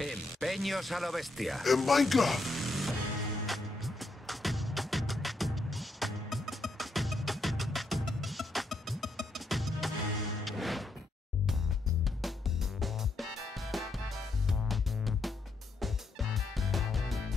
Empeños a lo bestia. En Minecraft.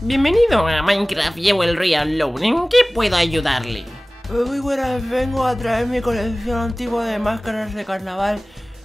Bienvenido a Minecraft, llevo el Real Load. ¿En qué puedo ayudarle? Muy buenas, vengo a traer mi colección antigua de máscaras de carnaval.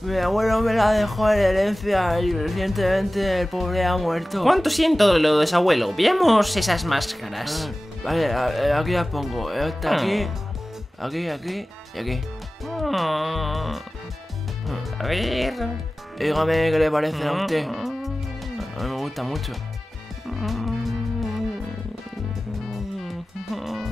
Mi abuelo me la dejó en herencia y recientemente el pobre ha muerto. ¿Cuánto siento lo de su abuelo? Veamos esas máscaras. Ah, vale, eh, aquí las pongo. Esta aquí, aquí, aquí y aquí. Mm. A ver. Dígame qué le parecen a usted. A mí me gusta mucho.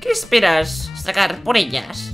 ¿Qué esperas sacar por ellas?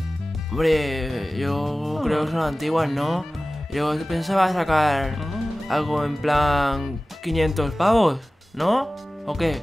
Hombre, yo creo que son antiguas, ¿no? Yo pensaba sacar algo en plan 500 pavos, ¿no? ¿O qué?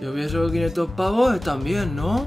Yo pienso que 500 pavos están bien, ¿no?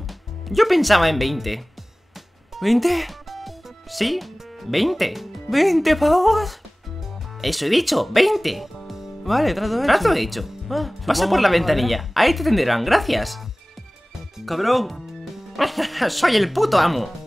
Yo pensaba en 20. ¿20? ¿Sí? ¿20? ¿20 pavos? Eso he dicho, 20. Vale, trato hecho. Trato hecho. Ah, Pasa por la ventanilla. Ahí te atenderán, gracias. vale. Cabrón. Soy el puto amo.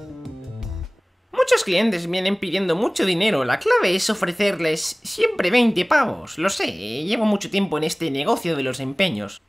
Muchos clientes vienen pidiendo mucho dinero. La clave es ofrecerles siempre 20 pavos. Lo sé, llevo mucho tiempo en este negocio de los empeños.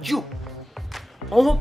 Yo. Oh.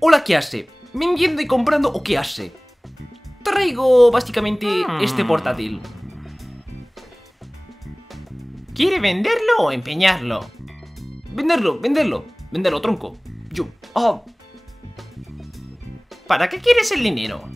Hola, ¿qué hace? ¿Vendiendo y comprando o qué hace? Traigo básicamente este portátil. ¿Quiere venderlo o empeñarlo? Venderlo, venderlo, venderlo, tronco. Yo. Ah. ¿Para qué quieres el dinero?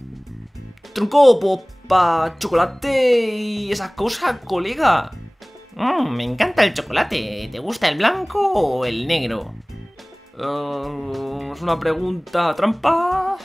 Tronco, po, pa chocolate y esas cosas, colega. Mm, me encanta el chocolate. ¿Te gusta el blanco o el negro? Eh, es una pregunta trampa.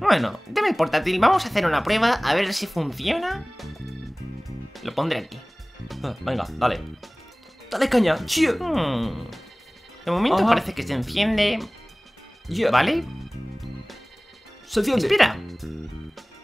Bueno, deme el portátil. Vamos a hacer una prueba a ver si funciona. Lo pondré aquí. Ah, Venga, dale. Dale caña. Hmm. De momento Ajá. parece que se enciende. ¿Vale? Se enciende. Espera.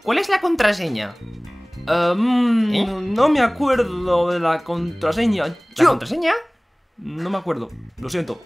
¿Cuál es la contraseña? Mm, ¿Eh? No me acuerdo de la contraseña. ¿La Yo- contraseña? No me acuerdo. Lo siento.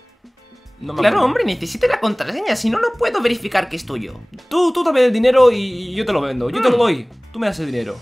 No me Claro, acuerdo. hombre, necesito la contraseña, si no, no puedo verificar que es tuyo. Tú, tú dame el dinero y yo te lo vendo. Yo te lo Mm. doy. Tú me das el dinero.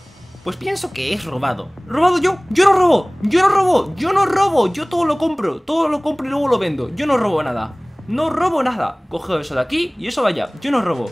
Pues pienso que es robado. ¿Robado yo? Yo no robo. Yo no robo. Yo no robo. Yo todo lo compro. Todo lo compro y luego lo vendo. Yo no robo nada. No robo nada. Coge eso de aquí y eso vaya. Yo no robo.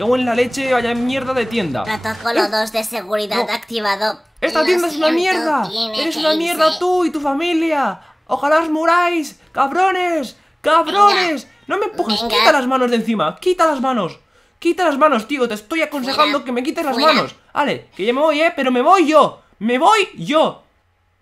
Hago en la leche vaya mierda de tienda. Protocolo 2 de seguridad no. activado. Esta Lo tienda es una mierda. Eres una mierda tú y tu familia. Ojalá os muráis. Cabrones. Cabrones. No me empujes. Venga. Quita las manos de encima. Quita las manos. Quita las manos, tío. Te estoy aconsejando Fuera. que me quites las Fuera. manos. Vale, que ya me voy, eh. Pero me voy yo. Me voy yo.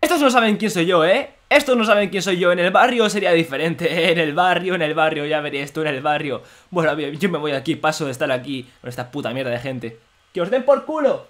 Estos no saben quién soy yo, ¿eh? Estos no saben quién soy yo. En el barrio sería diferente. En el barrio, en el barrio. Ya veréis tú en el barrio. Bueno, yo me voy de aquí. Paso de estar aquí con esta puta mierda de gente. ¡Que os den por culo!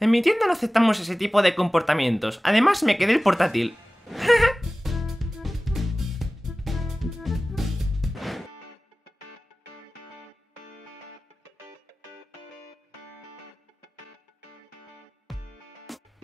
En mi tienda no aceptamos ese tipo de comportamientos. Además, me quedé el portátil.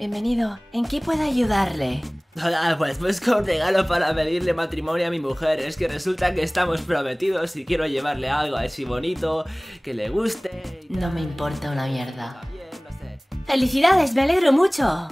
Bienvenido, ¿en qué puedo ayudarle? Hola, pues busco un regalo para pedirle matrimonio a mi mujer. Es que resulta que estamos prometidos y quiero llevarle algo así bonito, que le guste. y No me importa una mierda. Bien, no sé. ¡Felicidades! ¡Me alegro mucho!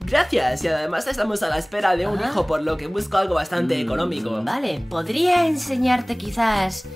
Gracias, y además estamos a la espera de un Ah. hijo, por lo que busco algo bastante Mm, económico. Vale, podría enseñarte quizás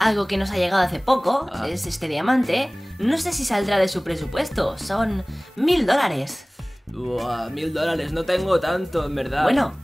algo que nos ha llegado hace poco. Ah. Es este diamante. No sé si saldrá de su presupuesto. Son mil dólares. Buah, mil dólares, no tengo tanto, en verdad. Bueno,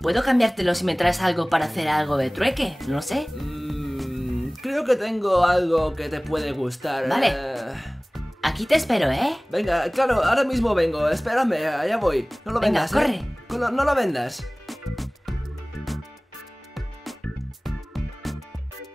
puedo cambiártelo si me traes algo para hacer algo de trueque. No sé. Mm, creo que tengo algo que te puede gustar. Vale. Eh, Aquí te espero, ¿eh? venga, claro, ahora mismo vengo. Espérame, allá voy. No lo Venga, vendas, corre. ¿eh? No, no lo vendas.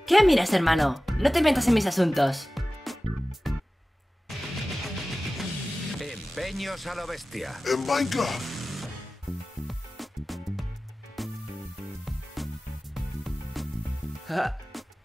¿Qué miras, hermano? No te metas en mis asuntos. Empeños a lo bestia. En Minecraft.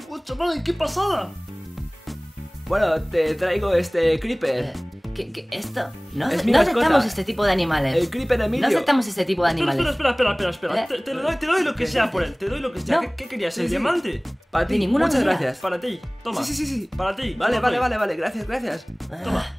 ¡Oh, chaval, qué pasada! Bueno, te traigo este creeper. Eh, ¿Qué, qué, esto? No, Es no aceptamos este tipo de animales. El creeper No Emilio. aceptamos este tipo de animales. espera, espera, espera, espera, espera. Eh. Te, te lo doy, te doy lo que sea por él, te doy lo que sea. No. ¿Qué, qué querías? Sí, ¿El sí. diamante? Para ti, ninguna muchas manera. gracias. Para ti, toma. Sí, sí, sí, sí. Para ti. Vale, toma, vale, vale, vale, gracias, gracias. Toma.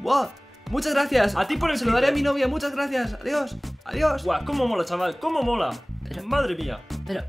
Wow, muchas gracias. A ti por el Se lo daré a mi novia, muchas gracias. Adiós, adiós. Guau, cómo mola, chaval, cómo mola. Pero- Madre mía. Pero,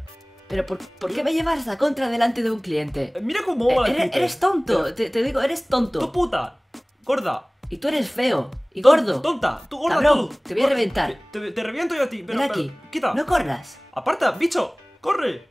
pero ¿por, por qué me llevas a contra delante de un cliente? Eh, Mira cómo mola el eres, tonto, te, te digo, eres Tu tonto. puta. Gorda. Y tú eres feo y gordo. Tonta. Tú gorda Cabrón, tú. te voy a Gorda. reventar. Te, te- te reviento yo a ti. Pero, Ven pero, aquí. quita. No corras. Aparta, bicho. Corre.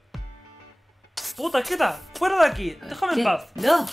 Puta, quita. Fuera de aquí. Déjame ¿Qué? en paz. No.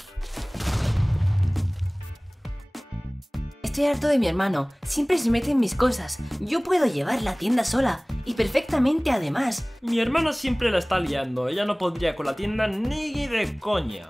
Estoy harto de mi hermano. Siempre se mete en mis cosas. Yo puedo llevar la tienda sola. Y perfectamente además. Mi hermana siempre la está liando. Ella no podría con la tienda ni de coña.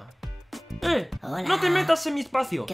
¡Eh! Hola. ¡No te metas en mi espacio! ¿Qué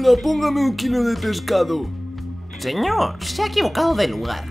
Hola, póngame un kilo de pescado. Señor, se ha equivocado de lugar.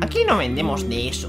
Aquí no vendemos de eso.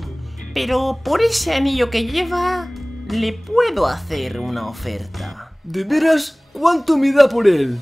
Pero por ese anillo que lleva, le puedo hacer una oferta. ¿De veras? ¿Cuánto me da por él?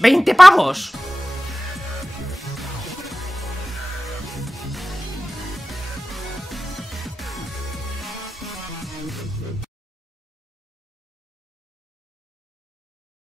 ¡20 pavos!